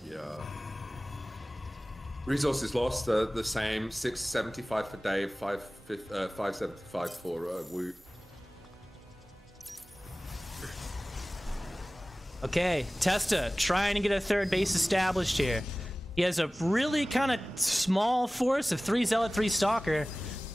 Yeah. Resources lost, uh, the same. 675 for Dave, 5, uh, 575 for uh, Woot. Okay, Testa trying to get a third base established here. He has a really kind of small force of three Zealot, three Stalker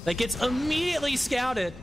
that gets immediately scouted.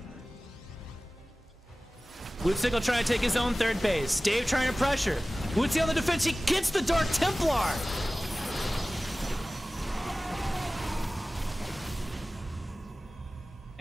Wootsickle trying to take his own third base. Dave trying to pressure. Woodsy on the defense. He gets the Dark Templar.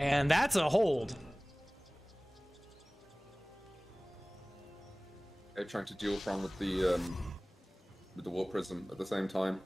And that's a hold. Trying to dual from with the um, with the Warp Prism at the same time.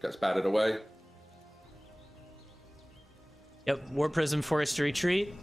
Gets batted away. Yep, Warp Prism forced to retreat.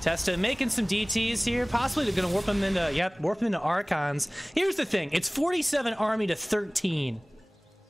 Testa making some DTs here. Possibly they're gonna warp them into yep, warp them into Archons. Here's the thing: it's 47 army to 13.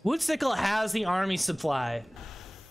Wootsickle has the army supply,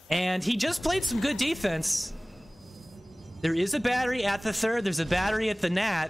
and he just played some good defense. There is a battery at the third. There's a battery at the Nat.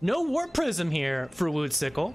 No warp prism here for Wootsickle.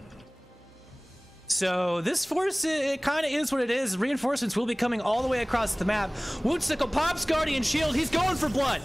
So this force, it, it kind of is what it is. Reinforcements will be coming all the way across the map. Wootsickle pops Guardian Shield. He's going for blood.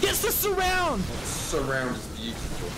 Gets the surround. Surround is beautiful.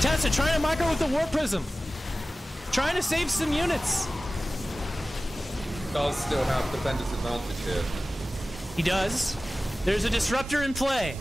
Testa trying to micro with the Warp Prism. Trying to save some units. Does still have defender's advantage here. He does. There's a disruptor in play.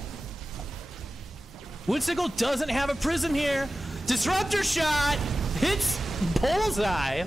Wootsickle doesn't have a prism here. Disruptor shot hits bullseye.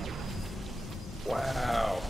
Wow.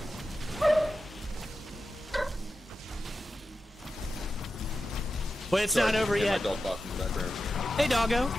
But it's not over yet. Dog barking in the background. Hey, doggo.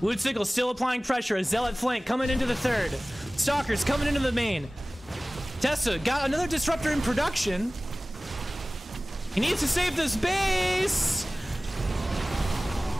Wootsickle still applying pressure. A zealot flank coming into the third. Stalkers coming into the main. Testa got another disruptor in production. He needs to save this base.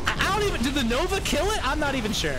I, I don't even. Did the Nova kill it? I'm not even sure.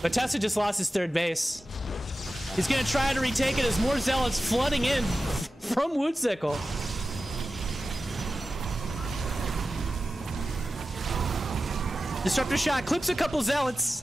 But Testa just lost his third base. He's gonna try to retake it as more zealots flooding in from Wootsickle. Disruptor shot clips a couple zealots.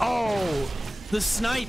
Oh, the snipe.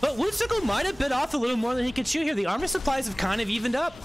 But Wootsickle might have bit off a little more than he could chew here. The armor supplies have kind of evened up.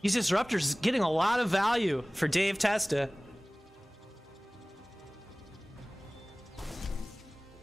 These disruptors getting a lot of value for Dave Testa.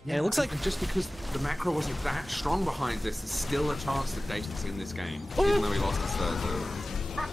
Yeah, it looks like- just because the macro wasn't that strong behind this, there's still a chance that Dayton's in this game, Ooh. even though he lost his third. though.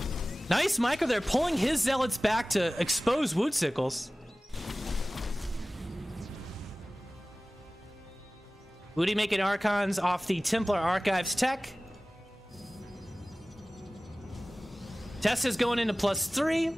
Nice, Micro. They're pulling his zealots back to expose Wootsickles. Woody making Archons off the Templar Archives tech. Testa's going into plus three.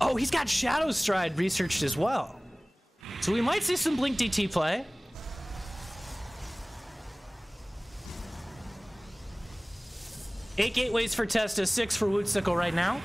Oh, he's got Shadow Stride researched as well. So we might see some Blink DT play. Eight gateways for Testa, six for Wootsickle right now.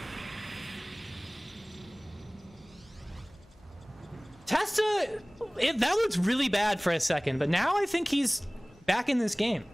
Testa, it, that looked really bad for a second, but now I think he's back in this game.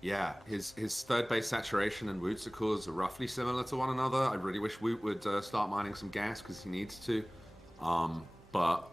Yeah, his his third base saturation and Wootsickle's are roughly similar to one another. I really wish Woot would uh, start mining some gas because he needs to. Um, but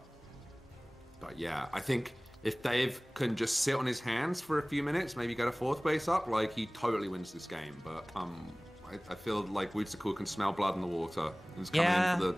but yeah, I think if Dave can just sit on his hands for a few minutes, maybe get a fourth base up, like he totally wins this game. But um, I, I feel like Wootsickle can smell blood in the water. He's coming Yeah. in for the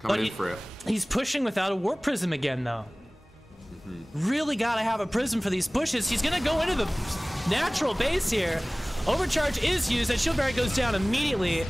coming But in he- for it. He's pushing without a warp prism again, though. Really gotta have a prism for these pushes. He's gonna go into the natural base here. Overcharge is used, and Shieldberry goes down immediately.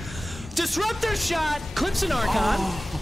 Disruptor shot, clips an Archon. Oh,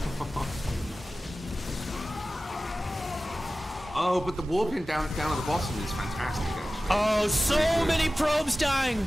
Oh, but the warping down down at the bottom is fantastic. Actually. Oh, so many probes dying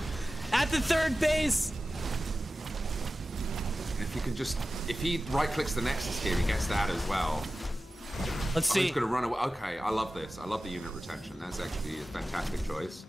at the third base. And if you can just, if he right clicks the Nexus here, he gets that as well. Let's Oh, see. he's gonna run away. Okay, I love this. I love the unit retention. That's actually a fantastic choice.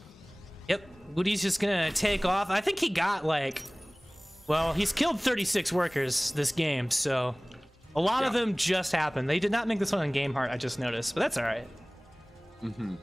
Yep, Woody's just gonna take off. I think he got like, well, he's killed 36 workers this game, so a lot of them just happened. They did not make this one on Game Heart, I just noticed, but that's all right. Mm-hmm.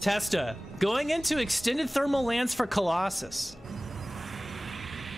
Testa going into extended thermal lance for Colossus.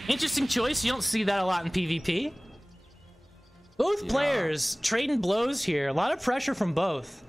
Interesting choice. You don't see that a lot in PvP. Both Yeah. players trading blows here. A lot of pressure from both.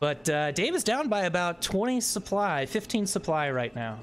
But uh, Dave is down by about 20 supply, 15 supply right now.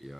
Yeah.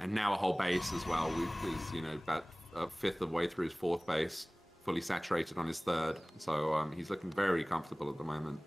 And now a whole base as well. We, he's, you know, about a fifth of the way through his fourth base, fully saturated on his third. So um, he's looking very comfortable at the moment.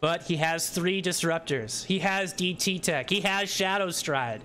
But he has three disruptors. He has DT Tech. He has Shadow Stride.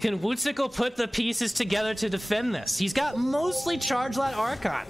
Can Wootsickle put the pieces together to defend this? He's got mostly Charge Light Archon.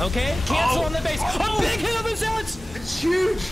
Okay, cancel on the base. A big hit of his Zealots! It's huge!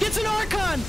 Gets an Archon!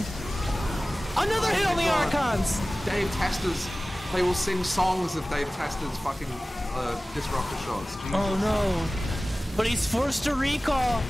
Another hit on the God. Archons! Dave Testers, they will sing songs of Dave Testers fucking uh, disruptor shots. Jesus. Oh no. But he's forced to recall.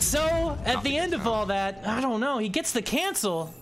So, at the end of all that, I don't know. He gets the cancel.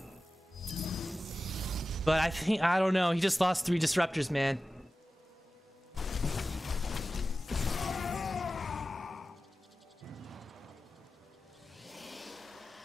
But I think, I don't know. He just lost three disruptors, man.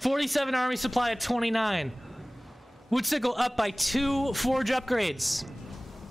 Forty-seven army supply at twenty-nine. Wootsickle up by two forge upgrades.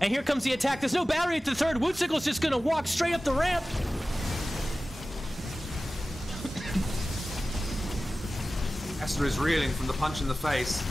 And here comes the attack. There's no battery at the third. Wootsickle's just gonna walk straight up the ramp. Esther is reeling from the punch in the face.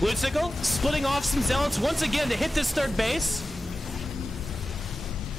Wootsickle splitting off some zealots once again to hit this third base.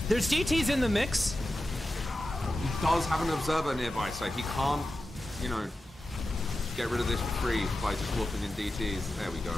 There's DTs in the mix. He does have an observer nearby, so he can't, you know, get rid of this for free by just whooping in DTs. There we go.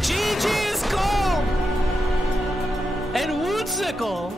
GG is called! And Wootsickle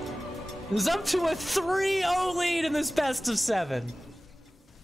is up to a 3-0 lead in this best of seven.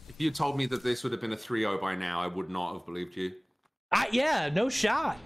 If you told me that this would have been a 3-0 by now, I would not have believed you. I, yeah, no shot.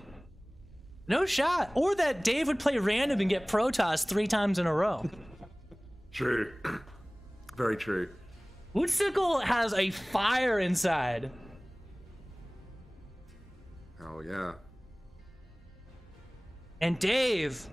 No shot. Or that Dave would play random and get Protoss three times in a row. True. Very true. Wootsickle has a fire inside. Oh yeah. And Dave,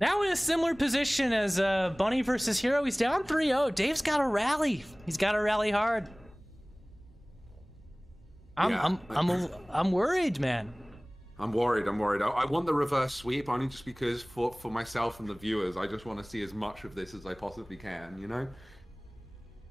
now in a similar position as uh, Bunny versus Hero, he's down 3 0. Dave's got to rally. He's got to rally hard. I'm, Yeah. I'm, I'm, a, I'm worried, man. I'm worried. I'm worried. I, I want the reverse sweep only just because for for myself and the viewers, I just want to see as much of this as I possibly can. You know.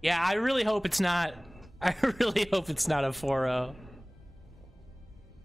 Yeah, I really hope it's not. I really hope it's not a 4 0.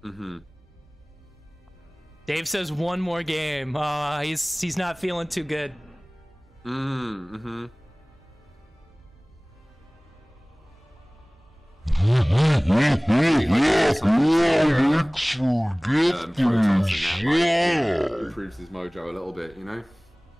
Mm-hmm. Dave says one more game. Uh, he's he's not feeling too good. Mm, mm-hmm. Protoss in that, like, improves his mojo a little bit, you know.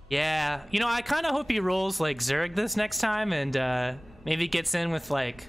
Yeah, you know, I kind of hope he rolls like Zurich this next time and uh, maybe gets in with like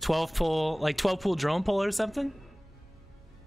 12 pull, like 12 pull drone pull or something.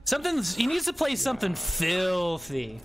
Something he needs to play something filthy.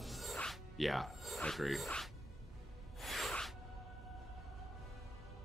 Yeah, I agree.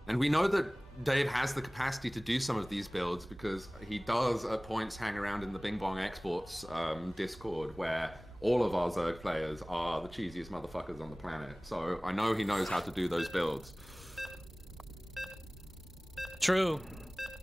And we know that Dave has the capacity to do some of these builds because he does at points hang around in the Bing Bong Exports um, Discord where all of our Zerg players are the cheesiest motherfuckers on the planet. So I know he knows how to do those builds. True.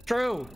True.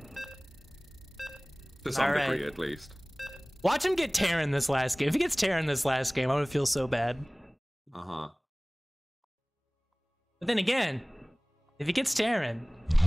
To some All right. degree, at least. Watch him get Terran this last game. If he gets Terran this last game, I'm gonna feel so bad. Uh huh. But then again, if he gets Terran,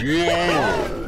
Yeah.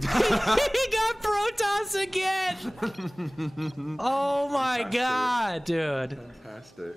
he got Protoss again. oh my god, dude. Fantastic.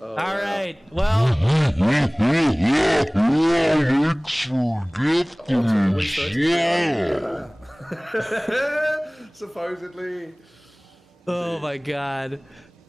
All oh, right, well, Supposedly. oh my god.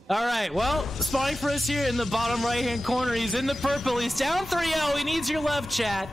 All right, well, spawning for us here in the bottom right hand corner. He's in the purple. He's down 3 0. He needs your love, chat.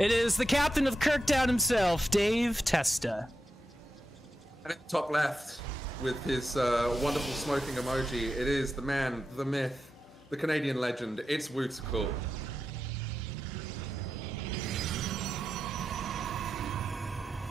It is the captain of Kirktown himself, Dave Testa. And at the top left, with his uh, wonderful smoking emoji, it is the man, the myth, the Canadian legend. It's Wootsickle.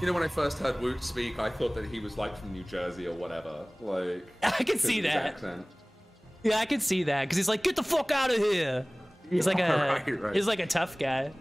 You know, when I first heard Woot speak, I thought that he was like from New Jersey or whatever. Like, I can see that. accent. Yeah, I can see that because he's like, get the fuck out of here. He's like a Right, right. he's like a tough guy.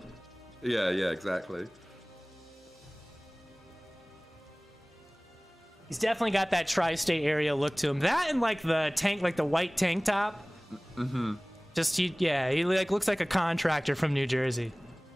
Yeah, yeah, exactly. He's definitely got that tri-state area look to him. That and like the tank, like the white tank top. Mm-hmm. Just he, yeah, he like looks like a contractor from New Jersey.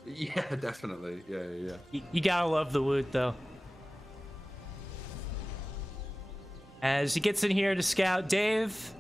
Yeah, definitely. Yeah, yeah, yeah. You, you gotta love the woot though. As he gets in here to scout, Dave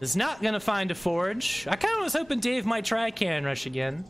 is not gonna find a forge. I kind of was hoping Dave might try cannon rush again.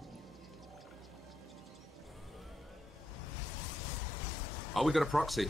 Oh, we got a proxy.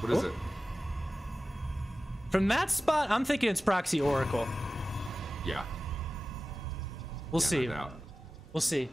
What is Oh. it? From that spot, I'm thinking it's Proxy Oracle. Yeah. We'll yeah, see. No. We'll see.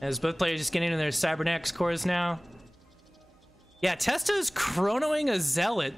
As both players just getting into their Cybernetics cores now. Yeah, Testa's chronoing a zealot.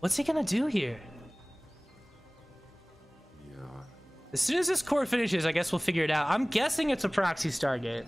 What's he gonna do here? As soon as this core finishes, I guess we'll figure it out. I'm guessing it's a proxy Stargate.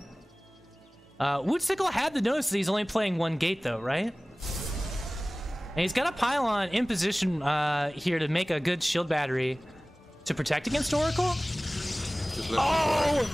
Uh, Wootsickle had the notice that he's only playing one gate, though, right? And he's got a pylon in position uh, here to make a good shield battery to protect against Oracle. Oh!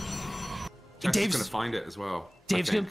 Dave's- gonna find it as well. Dave's gonna.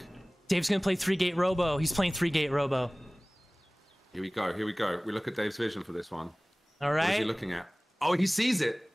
Dave's gonna play three gate Robo. He's playing three gate Robo. Here we go. Here we go. We look at Dave's vision for this one. All right. What is he looking at? Oh, he sees it.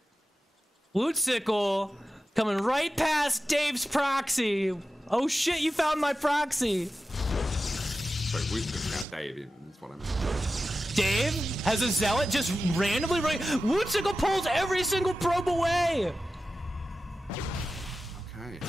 Wootsickle coming right past Dave's proxy. Oh shit! You found my proxy. Sorry, looking at Dave. That's what I meant. Dave has a zealot just randomly right. Wootsickle pulls every single probe away. Okay.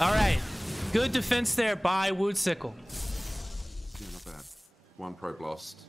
All right, good defense there by Wootsickle. Yeah, not bad. One probe lost.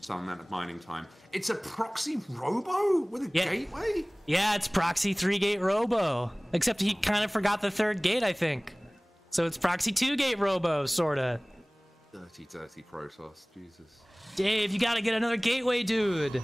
Some amount of mining time. It's a proxy robo with a Yeah. gateway. Yeah, it's proxy three gate Robo. Except he kind of forgot the third gate, I think. So it's proxy two gate Robo, sorta. Dirty, dirty Protoss. Jesus. Dave, you gotta get another gateway, dude.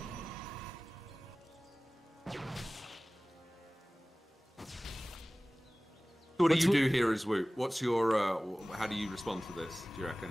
What do What's you do here as Woot? What's your? Uh, how do you respond to this? Do you reckon?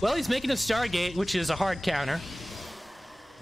Well, he's making a Stargate, which is a hard counter.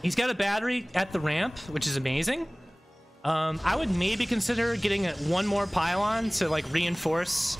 He's got a battery at the ramp, which is amazing. Um, I would maybe consider getting one more pylon to like reinforce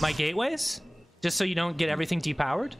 my gateways, just so you don't get everything depowered.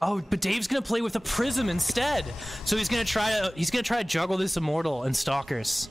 Oh, but Dave's gonna play with a prism instead, so he's gonna try to he's gonna try to juggle this immortal and stalkers.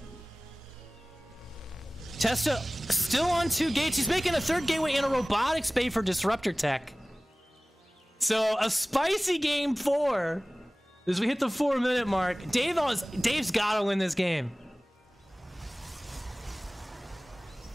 Testa still on two gates. He's making a third gateway and a robotics bay for disruptor tech. So a spicy game four. As we hit the four minute mark, Dave was, Dave's gotta win this game.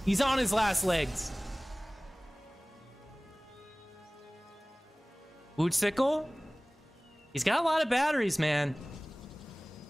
He's on his last legs. Wootsickle? He's got a lot of batteries, man.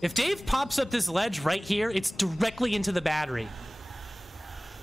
If Dave pops up this ledge right here, it's directly into the battery.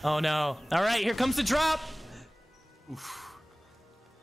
Oh no. Alright, here comes the drop.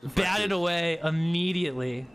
Batted away immediately.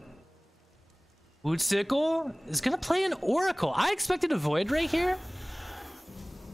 Wootsickle is gonna play an Oracle. I expected a Void right here.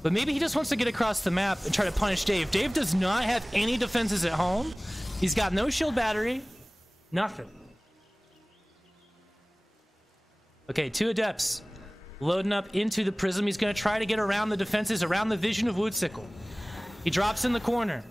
But maybe he just wants to get across the map and try to punish Dave. Dave does not have any defenses at home. He's got no shield battery. Nothing. Okay, two adepts. Loading up into the prism. He's going to try to get around the defenses, around the vision of Wootsickle. He drops in the corner.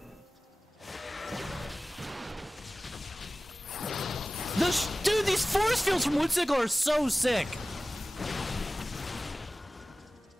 The dude, these force fields from Wootsickle are so sick.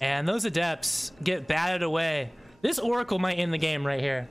And those adepts get batted away. This Oracle might end the game right here.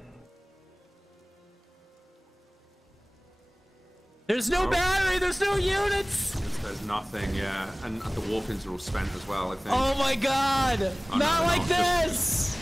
There's no oh. battery, there's no units! There's, there's nothing, yeah. And the warpins are all spent as well, I think. Oh my god! Oh, Not no, like no. this!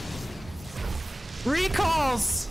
Recalls!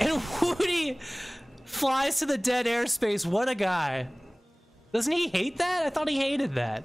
And Woody flies to the dead airspace. What a guy. Doesn't he hate that? I thought he hated that.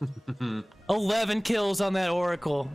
11 kills on that Oracle.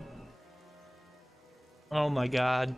Oh my god.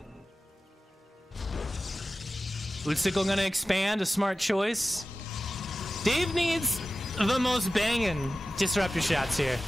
Wootsickle gonna expand, a smart choice. Dave needs the most banging disruptor shots here.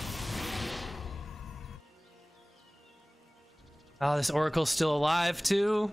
Oh, this Oracle's still alive too.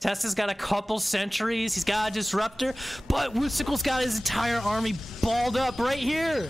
Testa's got a couple sentries. He's got a disruptor, but Wootsickle's got his entire army balled up right here.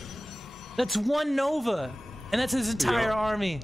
That's one Nova, and that's his entire Yeah. army.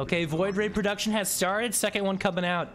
Okay, Void Ray production has started. Second one coming out.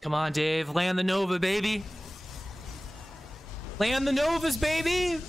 Come on, Dave. Land the Nova, baby. Land the Novas, baby.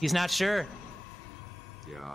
He's not sure. Yeah.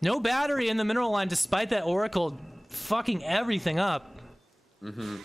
No battery in the mineral line, despite that Oracle fucking everything up. Mm-hmm.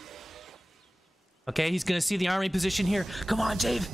Okay, he's gonna see the army position here. Come on, Dave.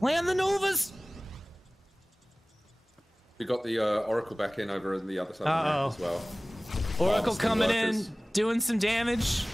Land the Novas. We got the uh, Oracle back in over on the other side Uh-oh. map as well. Oracle Harvesting coming workers. in, doing some damage.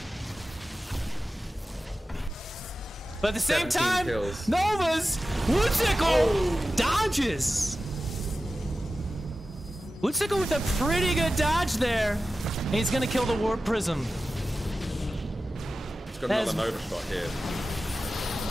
But at the same time, kills. Novas, Wootsickle dodges. Wootsickle with a pretty good dodge there. And he's gonna kill the Warp Prism. It's got That's- another Nova shot here.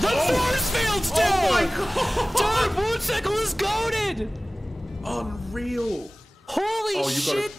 The oh! force fields, dude! Oh my god! Dude, Wootsickle is goaded! Unreal! Holy Oh, you gotta, shit!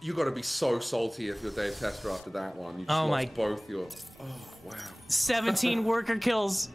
you gotta be so salty if you're Dave Testa after that one. You just Oh lost my- both your. Oh wow! 17 worker kills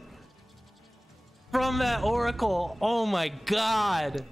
from that Oracle. Oh my god.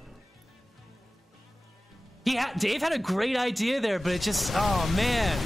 He had, Dave had a great idea there, but it just, oh man.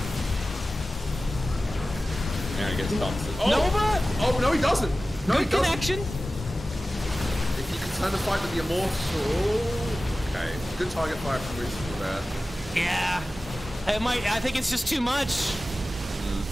Now he gets dumped. Oh! Nova, Oh no, he doesn't. No, he good doesn't. connection. If you can turn the fight with the immortal. Oh, okay, good target fire from Lucifer there. Yeah. It might, I think it's just too much. Mm.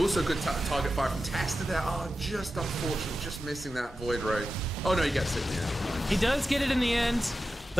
Also good ta- target fire from Testa there. Oh, just unfortunate, just missing that void ray. Oh no, he gets it in the end. He does get it in the end,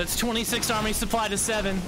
it's 26 army supply to 7.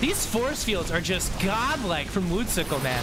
These force fields are just godlike from Wootsickle, man.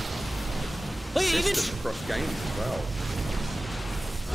Look, even across games as well.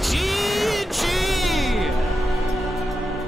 GG!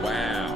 Wow.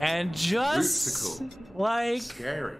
And just Wootsickle. like Scary.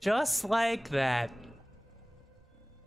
just like that,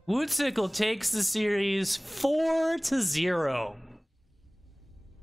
Wootsickle takes the series four to zero.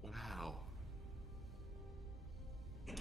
Wow.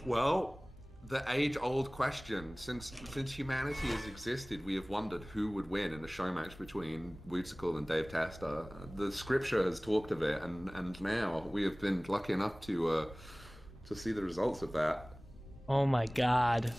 Well, the age-old question: since since humanity has existed, we have wondered who would win in a show match between Wootsickle and Dave Testa. The scripture has talked of it, and and now we have been lucky enough to uh, to see the results of that. Oh my god.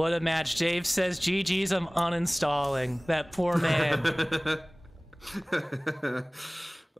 What a match. Dave says, GG's, I'm uninstalling. That poor man.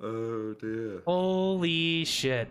oh dear. Holy shit.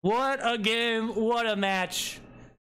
What a game. What a match.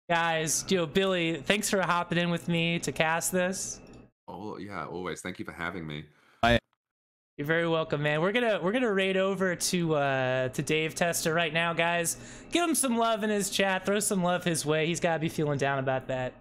Guys, yo, Billy, thanks for hopping in with me to cast this. Oh yeah, always. Thank you for having me. You're very welcome, man. We're gonna we're gonna raid over to uh to Dave Testa right now, guys. Give him some love in his chat. Throw some love his way. He's gotta be feeling down about that.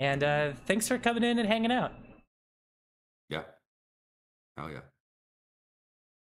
And uh thanks for coming in and hanging out. Yeah. Hell yeah.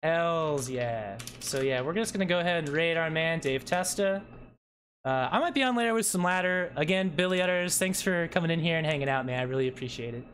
Hells yeah. So yeah, we're just gonna go ahead and raid our man Dave Testa. Uh, I might be on later with some ladder. Again, Billy Udders, thanks for coming in here and hanging out, man. I really appreciate it.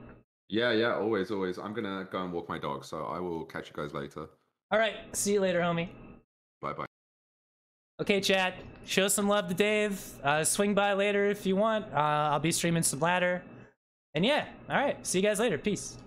Yeah, yeah, always, always. I'm gonna go and walk my dog, so I will catch you guys later. All right, see you later, homie. Bye bye. Okay, chat. Show some love to Dave. Uh, swing by later if you want. Uh, I'll be streaming some ladder. And yeah, all right. See you guys later. Peace.